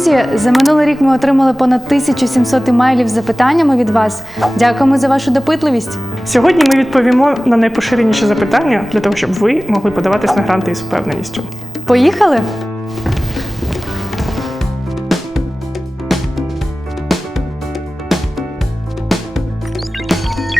Друзі, за минулий рік ми отримали понад 1700 емейлів з запитаннями від вас. Дякуємо за вашу допитливість. Сьогодні ми відповімо на найпоширеніші запитання для того, щоб ви могли подаватись на гранти із впевненістю. Поїхали?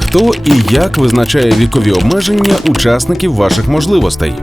Хто і як визначає вікові обмеження учасників ваших можливостей?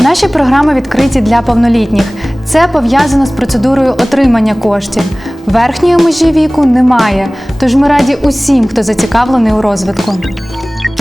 Наші програми відкриті для повнолітніх. Це пов'язано з процедурою отримання коштів. Верхньої межі віку немає, тож ми раді усім, хто зацікавлений у розвитку.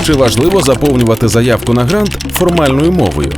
Чи важливо заповнювати заявку на грант формальною мовою?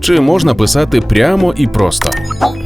Чи можна писати прямо і просто?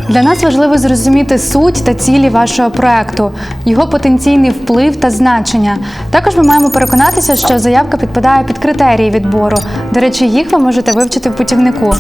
Для нас важливо зрозуміти суть та цілі вашого проекту, його потенційний вплив та значення. Також ми маємо переконатися, що заявка підпадає під критерії відбору. До речі, їх ви можете вивчити в путівнику.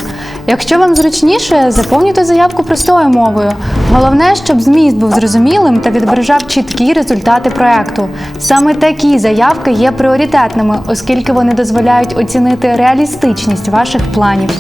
Якщо вам зручніше, заповнюйте заявку простою мовою. Головне, щоб зміст був зрозумілим та відображав чіткі результати проекту. Саме такі заявки є пріоритетними, оскільки вони дозволяють оцінити реалістичність ваших планів.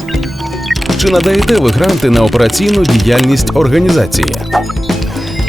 Чи надаєте ви гранти на операційну діяльність організації?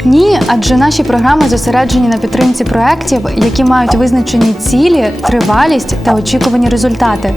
Ні, адже наші програми зосереджені на підтримці проєктів, які мають визначені цілі, тривалість та очікувані результати.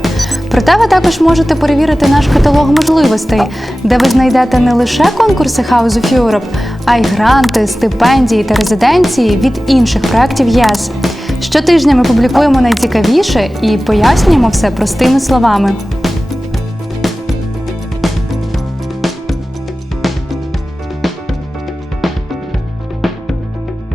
Проте ви також можете перевірити наш каталог можливостей, де ви знайдете не лише конкурси House of Europe, а й гранти, стипендії та резиденції від інших проєктів ЄС. Щотижня ми публікуємо найцікавіше і пояснюємо все простими словами.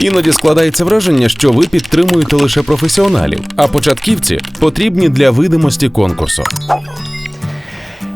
Іноді складається враження, що ви підтримуєте лише професіоналів, а початківці потрібні для видимості конкурсу.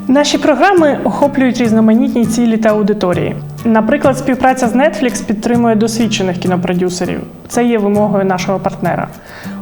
Наші програми охоплюють різноманітні цілі та аудиторії. Наприклад, співпраця з Netflix підтримує досвідчених кінопродюсерів. Це є вимогою нашого партнера.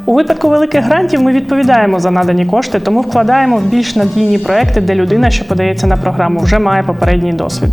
У випадку великих грантів ми відповідаємо за надані кошти, тому вкладаємо в більш надійні проекти, де людина, що подається на програму, вже має попередній досвід.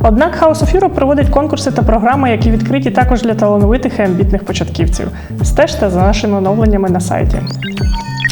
Однак House of Europe проводить конкурси та програми, які відкриті також для талановитих і амбітних початківців. Стежте за нашими оновленнями на сайті.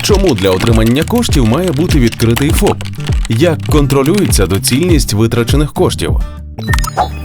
Чому для отримання коштів має бути відкритий ФОП? Як контролюється доцільність витрачених коштів?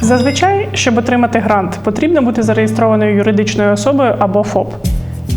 Зазвичай, щоб отримати грант, потрібно бути зареєстрованою юридичною особою або ФОП.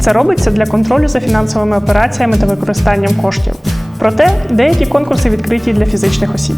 Це робиться для контролю за фінансовими операціями та використанням коштів. Проте деякі конкурси відкриті для фізичних осіб.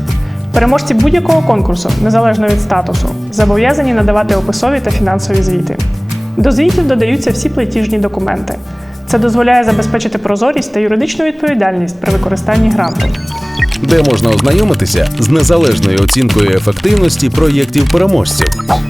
Переможці будь-якого конкурсу, незалежно від статусу, зобов'язані надавати описові та фінансові звіти. До звітів додаються всі платіжні документи. Це дозволяє забезпечити прозорість та юридичну відповідальність при використанні гранту. Де можна ознайомитися з незалежною оцінкою ефективності проєктів переможців?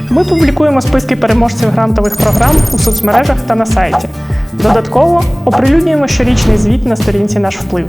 Ми публікуємо списки переможців грантових програм у соцмережах та на сайті. Додатково оприлюднюємо щорічний звіт на сторінці Наш вплив.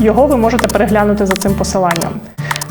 Його ви можете переглянути за цим посиланням.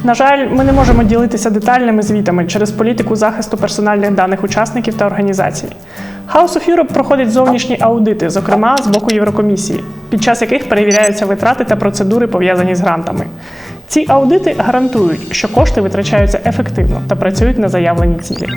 На жаль, ми не можемо ділитися детальними звітами через політику захисту персональних даних учасників та організацій. House of Europe проходить зовнішні аудити, зокрема з боку Єврокомісії, під час яких перевіряються витрати та процедури, пов'язані з грантами. Ці аудити гарантують, що кошти витрачаються ефективно та працюють на заявлені цілі.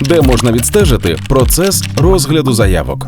Де можна відстежити процес розгляду заявок?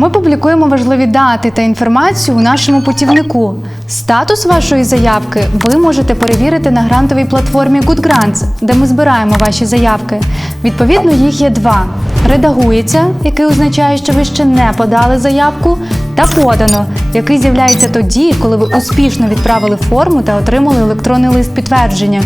Ми публікуємо важливі дати та інформацію у нашому путівнику. Статус вашої заявки ви можете перевірити на грантовій платформі GoodGrants, де ми збираємо ваші заявки. Відповідно, їх є два: редагується, який означає, що ви ще не подали заявку, та подано, який з'являється тоді, коли ви успішно відправили форму та отримали електронний лист підтвердження.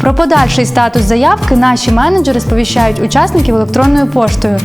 Про подальший статус заявки наші менеджери сповіщають учасників електронною поштою.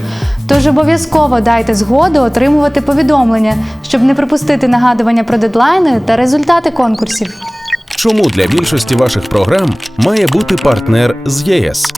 Тож обов'язково дайте згоду отримувати повідомлення, щоб не пропустити нагадування про дедлайни та результати конкурсів. Чому для більшості ваших програм має бути партнер з ЄС?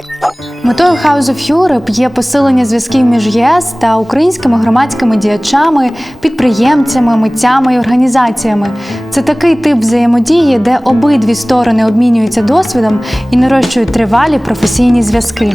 Метою House of Europe є посилення зв'язків між ЄС та українськими громадськими діячами, підприємцями, митцями і організаціями. Це такий тип взаємодії, де обидві сторони обмінюються досвідом і нарощують тривалі професійні зв'язки.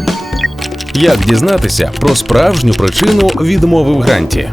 Як дізнатися про справжню причину відмови в гранті?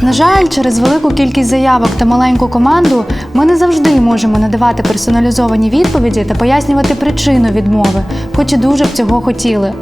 На жаль, через велику кількість заявок та маленьку команду ми не завжди можемо надавати персоналізовані відповіді та пояснювати причину відмови, хоч і дуже б цього хотіли.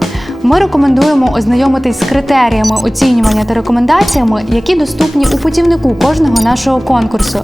Ми рекомендуємо ознайомитись з критеріями оцінювання та рекомендаціями, які доступні у путівнику кожного нашого конкурсу.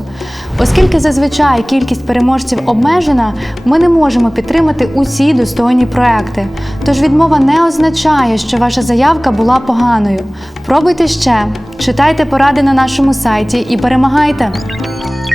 Оскільки зазвичай кількість переможців обмежена, ми не можемо підтримати усі достойні проекти. Тож відмова не означає, що ваша заявка була поганою. Пробуйте ще, читайте поради на нашому сайті і перемагайте.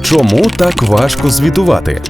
Чому так важко звітувати?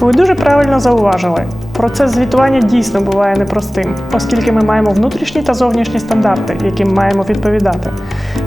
Ви дуже правильно зауважили. Процес звітування дійсно буває непростим, оскільки ми маємо внутрішні та зовнішні стандарти, яким маємо відповідати.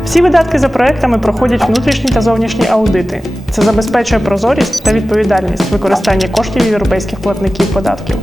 Всі видатки за проектами проходять внутрішні та зовнішні аудити. Це забезпечує прозорість та відповідальність використання коштів європейських платників податків.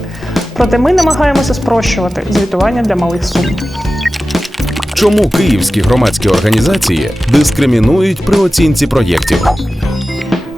Проте ми намагаємося спрощувати звітування для малих сум. Чому київські громадські організації дискримінують при оцінці проєктів?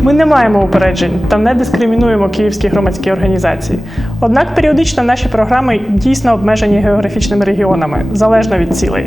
Ми не маємо упереджень та не дискримінуємо київські громадські організації. Однак періодично наші програми дійсно обмежені географічними регіонами, залежно від цілей.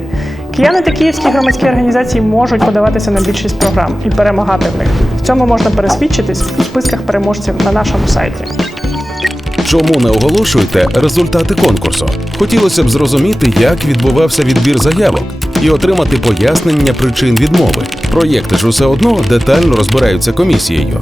Кияни та київські громадські організації можуть подаватися на більшість програм і перемагати в них. В цьому можна пересвідчитись у списках переможців на нашому сайті. Чому не оголошуєте результати конкурсу? Хотілося б зрозуміти, як відбувався відбір заявок і отримати пояснення причин відмови. Проєкти ж усе одно детально розбираються комісією.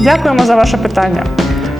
Дякуємо за ваше питання.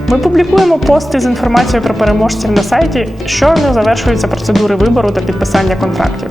Ми публікуємо пости з інформацією про переможців на сайті, щойно завершуються процедури вибору та підписання контрактів.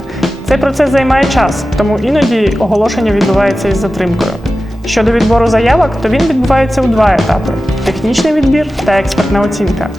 Цей процес займає час, тому іноді оголошення відбувається із затримкою. Щодо відбору заявок, то він відбувається у два етапи: технічний відбір та експертна оцінка.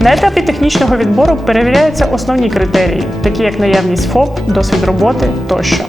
На етапі технічного відбору перевіряються основні критерії, такі як наявність ФОП, досвід роботи тощо.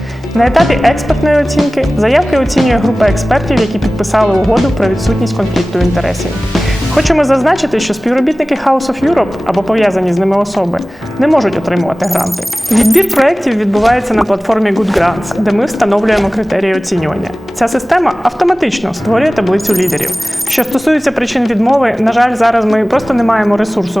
На етапі експертної оцінки заявки оцінює група експертів, які підписали угоду про відсутність конфлікту інтересів. Хочемо зазначити, що співробітники House of Europe або пов'язані з ними особи не можуть отримувати гранти. Відбір проєктів відбувається на платформі Good Grants, де ми встановлюємо критерії оцінювання. Ця система автоматично створює таблицю лідерів. Що стосується причин відмови, на жаль, зараз ми просто не маємо ресурсу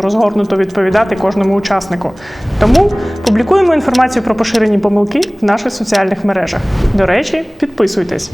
розгорнуто відповідати кожному учаснику. Тому публікуємо інформацію про поширені помилки в наших соціальних мережах. До речі, підписуйтесь.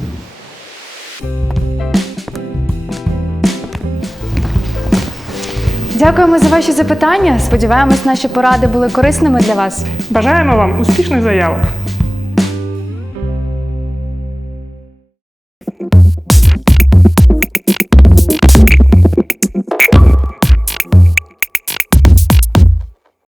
Дякуємо за ваші запитання. Сподіваємось, наші поради були корисними для вас. Бажаємо вам успішних заявок!